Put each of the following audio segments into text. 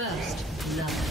First love.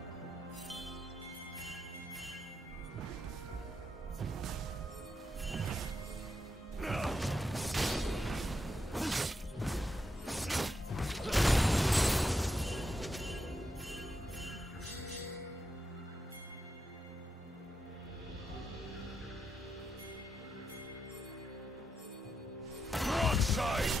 side!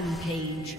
Rampage.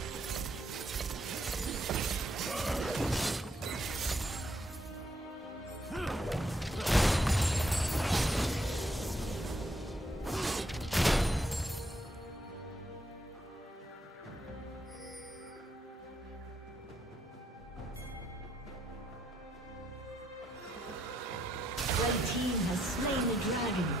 slain the dragon.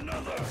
Another!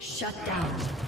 Shut down.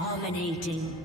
Dominating.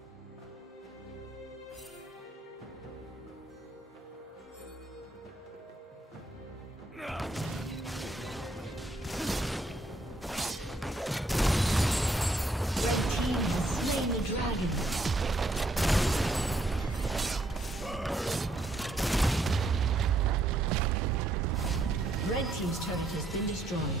Destroyed.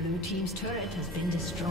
Blue Team's turret has been destroyed.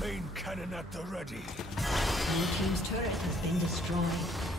Main cannon at the ready. Blue Team's turret has been destroyed.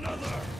another!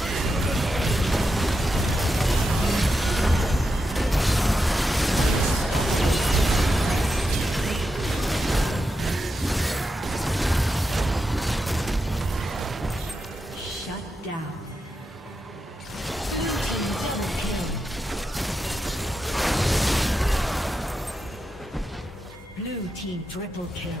Triple kill.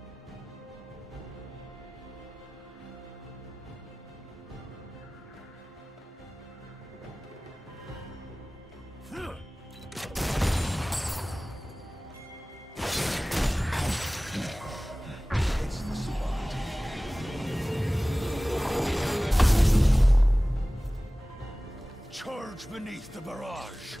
Beneath the barrage!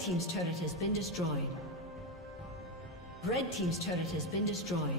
Red Team's turret has been destroyed. Red Team's turret has been destroyed.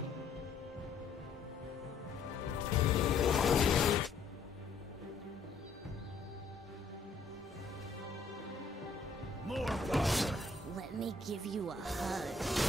More powder! Let me give you a hug.